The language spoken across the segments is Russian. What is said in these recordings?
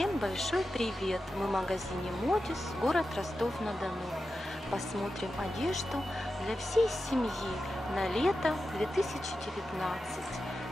Всем большой привет! Мы в магазине Модис, город Ростов-на-Дону. Посмотрим одежду для всей семьи на лето 2019.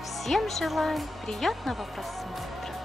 Всем желаем приятного просмотра!